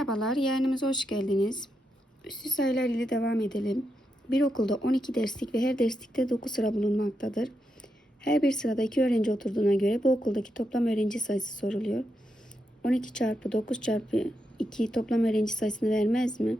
Merhabalar, yayınımıza hoş geldiniz. Üstü sayılar ile devam edelim. Bir okulda 12 derslik ve her derslikte 9 sıra bulunmaktadır. Her bir sırada 2 öğrenci oturduğuna göre bu okuldaki toplam öğrenci sayısı soruluyor. 12 çarpı 9 çarpı 2 toplam öğrenci sayısını vermez mi?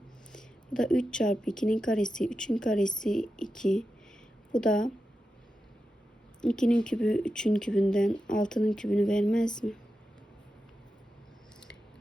Bu da 3 çarpı 2'nin karesi, 3'ün karesi 2. Bu da 2'nin kübü 3'ün kübünden 6'nın kübünü vermez mi?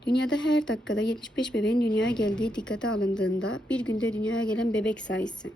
Dünyada her dakikada 75 bebeğin dünyaya geldiği dikkate alındığında bir günde dünyaya gelen bebek sayısı.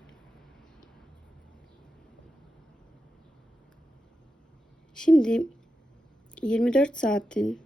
Şimdi 24 saatin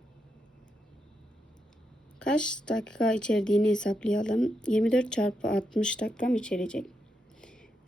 kaç dakika içerdiğini hesaplayalım. 24 çarpı 60 dakika mı içerecek?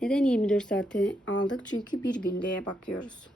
Neden 24 saati aldık? Çünkü bir gündeye bakıyoruz.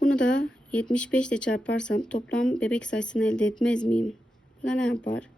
Bunu da 75 ile çarparsam toplam bebek sayısını elde etmez miyim? Bu da ne yapar?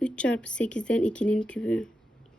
3 çarpı 8'den 2'nin kübü.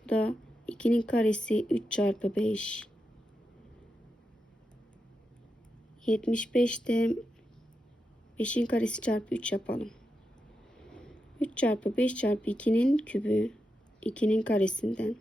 Bu da 2'nin karesi 3 çarpı 5. 75'te 5'in karesi çarpı 3 yapalım. 3 çarpı 5 çarpı 2'nin kübü 2'nin karesinden.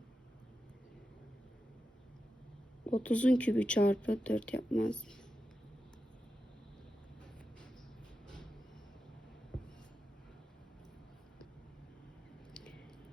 30'un kübü çarpı 4 yapmaz.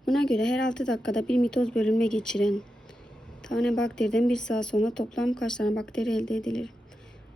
Buna göre her 6 dakikada bir mitoz bölünme geçiren tane bakteriden bir saat sonra toplam kaç tane bakteri elde edilir?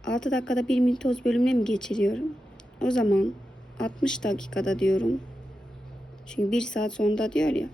6 dakikada bir mitoz bölünme mi geçiriyorum? O zaman 60 dakikada diyorum. Çünkü bir saat sonunda diyor ya.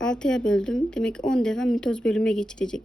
6'ya böldüm. Demek ki 10 defa mitoz bölünme geçirecek.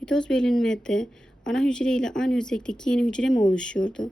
Mitoz bölünmede ana hücre ile aynı özellikteki yeni hücre mi oluşuyordu?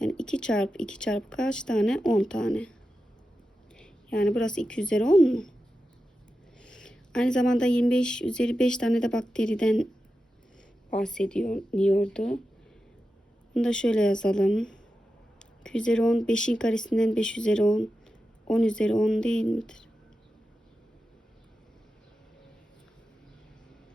Yani 2 çarpı 2 çarpı kaç tane? 10 tane. Yani burası 2 üzeri 10 mu? Aynı zamanda 25 üzeri 5 tane de bakteriden bahsediyordu. Bunu da şöyle yazalım. 2 üzeri 10, 5'in karesinden 5 üzeri 10, 10 üzeri 10 değil midir?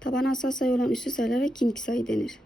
Tabanı asal sayı olan üstü sayılara king sayı denir.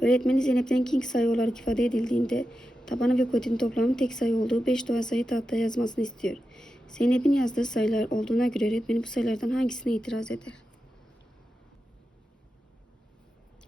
Öğretmeni Zeynep'ten king sayı olarak ifade edildiğinde tabanı ve kuvvetin toplamı tek sayı olduğu 5 doğal sayı tahtaya yazmasını istiyor. Zeynep'in yazdığı sayılar olduğuna göre öğretmeni bu sayılardan hangisine itiraz eder?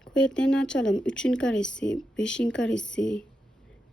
Kuvvetlerini açalım. 3'ün karesi, 5'in karesi,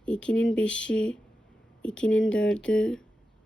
2'nin 5'i, 2'nin 4'ü,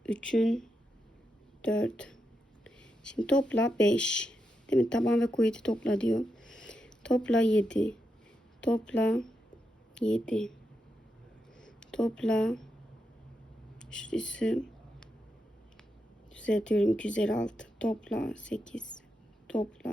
3'ün 4. Şimdi topla 5. Değil mi? Taban ve kuvveti topla diyor. Topla 7. Topla 7. Topla şurası düzeltiyorum 256. Topla 8. Topla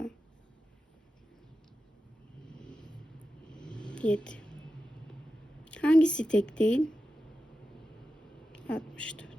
7. Hangisi tek değil? 64.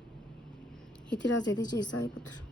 İtiraz edeceği sayı budur.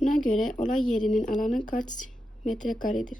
Buna göre olay yerinin alanı kaç metrekaredir?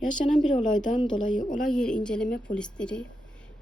Yaşanan bir olaydan dolayı olay yeri inceleme polisleri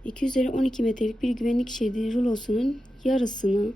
2 üzeri 12 metrelik bir güvenlik şeridi rulosunun yarısını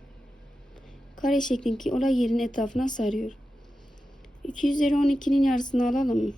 kare şeklindeki olay yerinin etrafına sarıyor. 2 üzeri 12'nin yarısını alalım mı?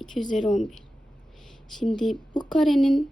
2 üzeri 11. Şimdi bu karenin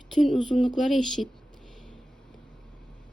bütün uzunlukları eşit.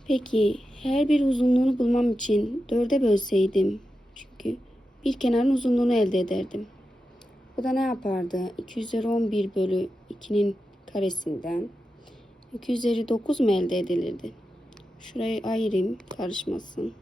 Peki her bir uzunluğunu bulmam için 4'e bölseydim çünkü bir kenarın uzunluğunu elde ederdim. Bu da ne yapardı? 2 üzeri 11 bölü 2'nin karesinden 2 üzeri 9 mu elde edilirdi? Şurayı ayırayım karışmasın.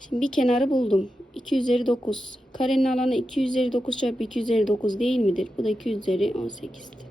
Şimdi bir kenarı buldum. 2 üzeri 9. Karenin alanı 2 üzeri 9 çarpı 2 üzeri 9 değil midir? Bu da 2 üzeri 18'dir.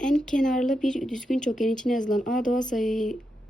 En kenarlı bir düzgün çokgen içine yazılan A doğal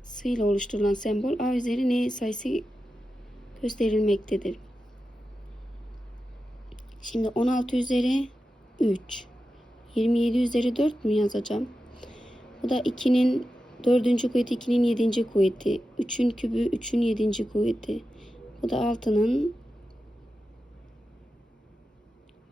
sayısıyla oluşturulan sembol A üzeri N sayısı gösterilmektedir. Şimdi 16 üzeri 3. 27 üzeri 4 mü yazacağım? Bu da 2'nin 4. kuvveti 2'nin 7. kuvveti. 3'ün kübü 3'ün 7. kuvveti. Bu da 6'nın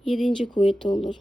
7. kuvveti olur.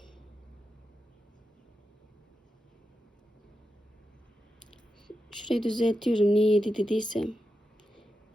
Şurayı düzeltiyorum. Niye 7 dediysem.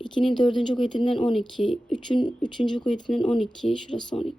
2'nin dördüncü kuvvetinden 12. 3'ün üçüncü kuvvetinden 12. Şurası 12.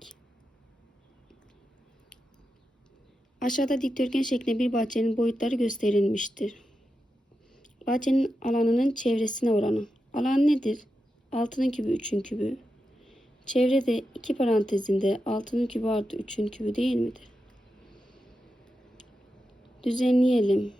Aşağıda dikdörtgen şeklinde bir bahçenin boyutları gösterilmiştir. Bahçenin alanının çevresine oranı. Alan nedir? 6'nın kübü 3'ün kübü. Çevrede iki parantezinde 6'nın kübü artı 3'ün kübü değil midir? Düzenleyelim.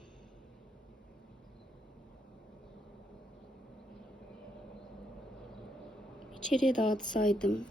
İçeriye dağıtsaydım.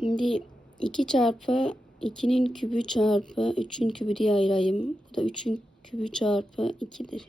Şimdi 2 çarpı 2'nin kübü çarpı 3'ün kübü diye ayırayım. Bu da 3'ün kübü çarpı 2'dir.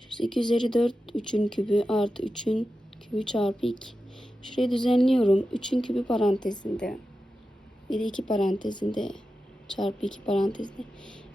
Şurası 2 üzeri 4 3'ün kübü artı 3'ün kübü çarpı 2. Şurayı düzenliyorum. 3'ün kübü parantezinde. Bir de 2 parantezinde çarpı 2 parantezinde.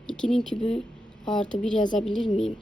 2'nin kübü artı 1 yazabilir miyim?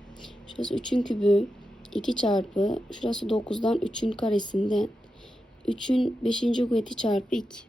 Şurası 3'ün kübü 2 çarpı şurası 9'dan 3'ün karesinden 3'ün 5. kuvveti çarpı 2.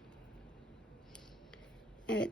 Evet.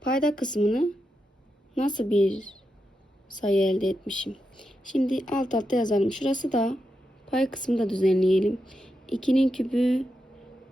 Payda kısmını nasıl bir sayı elde etmişim? Şimdi alt alta yazalım. Şurası da pay kısmını da düzenleyelim. 2'nin kübü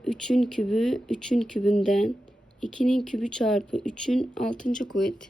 3'ün kübü 3'ün kübünden 2'nin kübü çarpı 3'ün 6. kuvveti.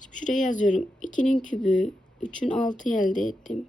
Şimdi şuraya yazıyorum. 2'nin kübü 3'ün 6'yı elde ettim.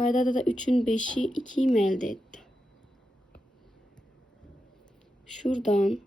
Paydada da 3'ün 5'i 2'yi mi elde ettim? Şuradan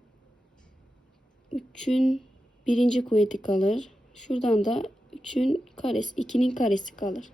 3'ün birinci kuvveti kalır. Şuradan da 3'ün karesi, 2'nin karesi kalır.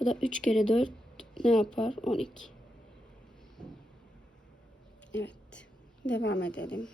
Bu da 3 kere 4 ne yapar? 12. Evet. Devam edelim.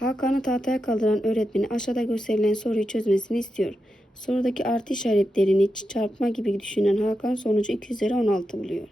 Hakan'ı tahtaya kaldıran öğretmeni aşağıda gösterilen soruyu çözmesini istiyor. Sorudaki artı işaretlerini çarpma gibi düşünen Hakan sonucu 2 üzeri 16 buluyor.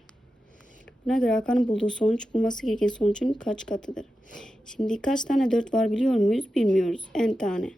Buna göre Hakan'ın bulduğu sonuç bulması gereken sonucun kaç katıdır? Şimdi kaç tane 4 var biliyor muyuz? Bilmiyoruz. En tane.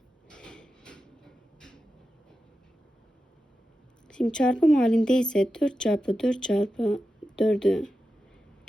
Şimdi çarpım halindeyse 4 çarpı 4 çarpı 4'ü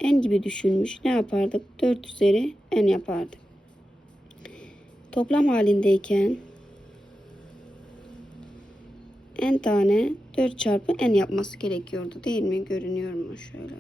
n gibi düşünmüş. Ne yapardık? 4 üzeri n yapardık. Toplam halindeyken n tane 4 çarpı n yapması gerekiyordu değil mi? Görünüyor mu şöyle?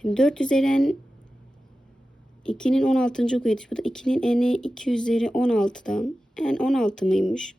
Şimdi 4 üzeri n 2'nin 16. kuvveti. Bu da 2'nin n'i 2 üzeri 16'dan. n 16 mıymış?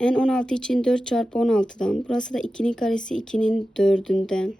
n 16 için 4 çarpı 16'dan. Burası da 2'nin karesi 2'nin 4'ünden.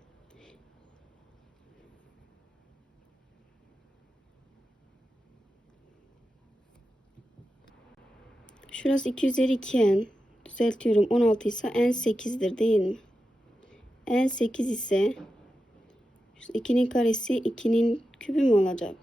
Şurası 2 üzeri 2n. Düzeltiyorum. 16 ise n 8'dir değil mi? n 8 ise 2'nin karesi 2'nin kübü mü olacak?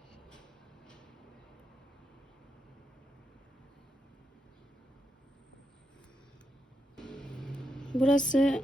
Burası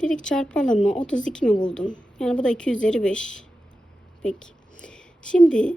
direkt çarpalım mı? 32 mi buldum? Yani bu da 2 üzeri 5. Peki. Şimdi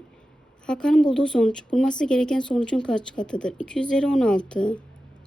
Hakan'ın bulduğu sonuç bulması gereken sonucun kaç katıdır? 2 üzeri 16.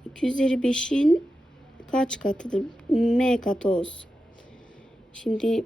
2 üzeri 5'in kaç katıdır? M katı olsun. Şimdi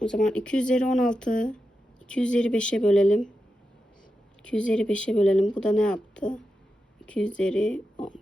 o zaman 2 üzeri 16 2 üzeri 5'e bölelim. 2 üzeri 5'e bölelim. Bu da ne yaptı? 2 üzeri 11.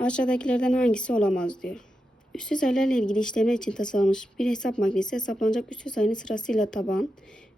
Aşağıdakilerden hangisi olamaz diyor. Üstü sayılarla ilgili işlemler için tasarlanmış bir hesap makinesi hesaplanacak üstü sayının sırasıyla taban,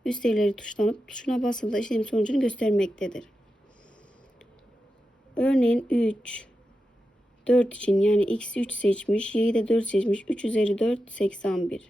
üst değerleri tuşlanıp tuşuna basıldığında işlem sonucunu göstermektedir. Örneğin 3, 4 için yani x'i 3 seçmiş, y'yi de 4 seçmiş. 3 üzeri 4, 81.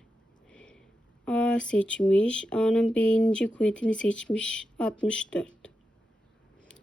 A seçmiş. A'nın birinci kuvvetini seçmiş. 64.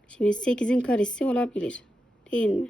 Şimdi 8'in karesi olabilir. Değil mi?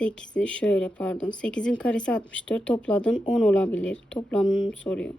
8'i şöyle pardon. 8'in karesi 64. Topladım 10 olabilir. Toplamını soruyor.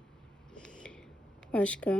Başka.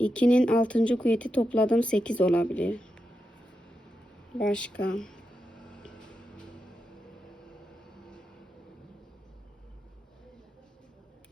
2'nin 6. kuvveti topladım 8 olabilir. Başka.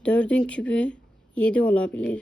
Dördün kübü 7 olabilir.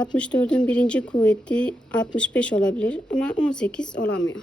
64'ün birinci kuvveti 65 olabilir ama 18 olamıyor.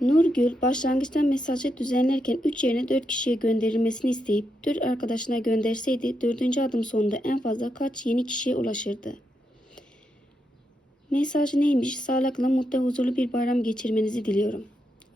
Nurgül başlangıçta mesajı düzenlerken 3 yerine 4 kişiye gönderilmesini isteyip 4 arkadaşına gönderseydi 4. adım sonunda en fazla kaç yeni kişiye ulaşırdı? Mesaj neymiş? Sağlıklı, mutlu, huzurlu bir bayram geçirmenizi diliyorum.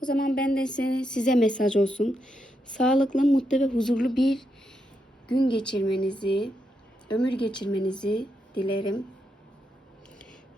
O zaman ben de size mesaj olsun. Sağlıklı, mutlu ve huzurlu bir gün geçirmenizi, ömür geçirmenizi dilerim.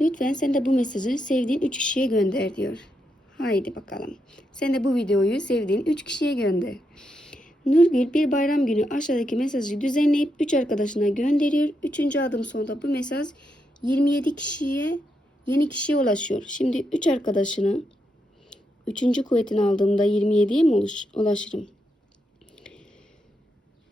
Lütfen sen de bu mesajı sevdiğin 3 kişiye gönder diyor. Haydi bakalım. Sen de bu videoyu sevdiğin 3 kişiye gönder. Nurgül bir bayram günü aşağıdaki mesajı düzenleyip 3 arkadaşına gönderiyor. 3. adım sonunda bu mesaj 27 kişiye yeni kişiye ulaşıyor. Şimdi 3 arkadaşını 3. kuvvetini aldığımda 27'ye mi ulaş- ulaşırım?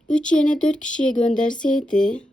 3 yerine 4 kişiye gönderseydi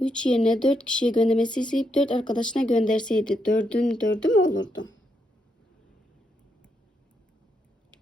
Üç yerine dört kişiye göndermesi isteyip dört arkadaşına gönderseydi dördün dördü mü olurdu?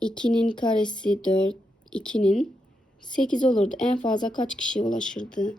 2'nin karesi 4, 2'nin 8 olurdu. En fazla kaç kişiye ulaşırdı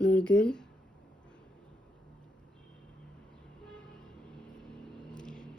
Nurgül?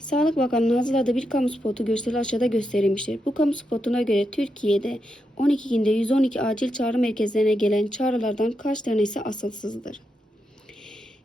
Sağlık Bakanlığı hazırladığı bir kamu spotu gösteri aşağıda gösterilmiştir. Bu kamu spotuna göre Türkiye'de 12 günde 112 acil çağrı merkezlerine gelen çağrılardan kaç tanesi asılsızdır?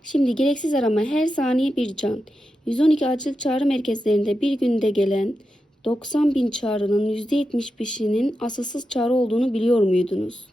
Şimdi gereksiz arama her saniye bir can. 112 acil çağrı merkezlerinde bir günde gelen 90 bin çağrının %75'inin asılsız çağrı olduğunu biliyor muydunuz?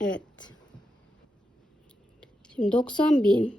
Evet. Şimdi 90 bin.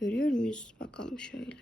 Görüyor muyuz? Bakalım şöyle.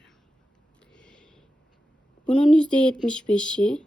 Bunun %75'i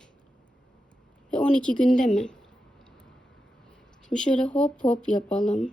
ve 12 günde mi? Şimdi şöyle hop hop yapalım.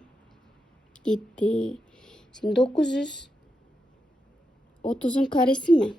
Gitti. Şimdi 900 30'un karesi mi?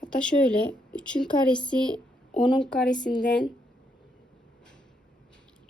Hatta şöyle 3'ün karesi 10'un karesinden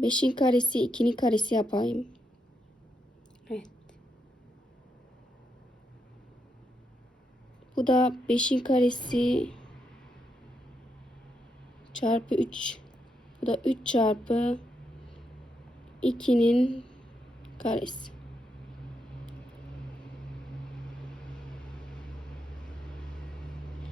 5'in karesi 2'nin karesi yapayım. Evet. Bu da 5'in karesi çarpı 3. Bu da 3 çarpı 2'nin karesi.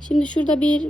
Şimdi şurada bir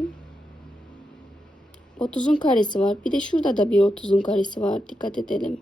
30'un karesi var. Bir de şurada da bir 30'un karesi var. Dikkat edelim.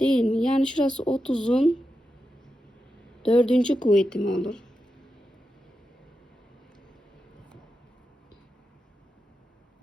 Değil mi? Yani şurası 30'un dördüncü kuvveti mi olur?